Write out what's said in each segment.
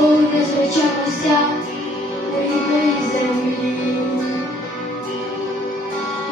коли не зречемося рідної землі.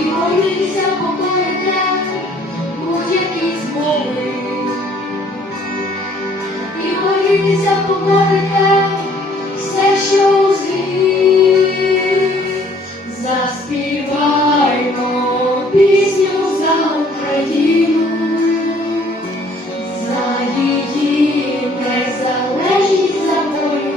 І молися покорите будь-які змови. І молися покорите.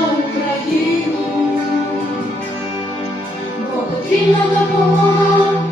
Україну, бо потрібна допомога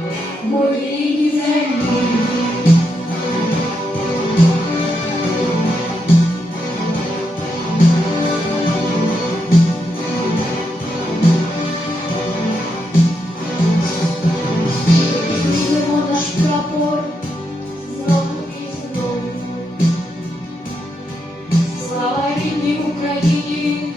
моїй землі.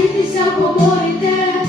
Світися поборете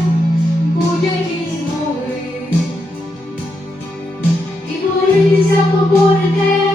будь-які змови і боритися поборите.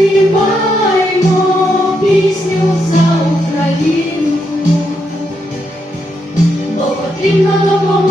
Співаємо пісню за Україну, бо потрібна допомога.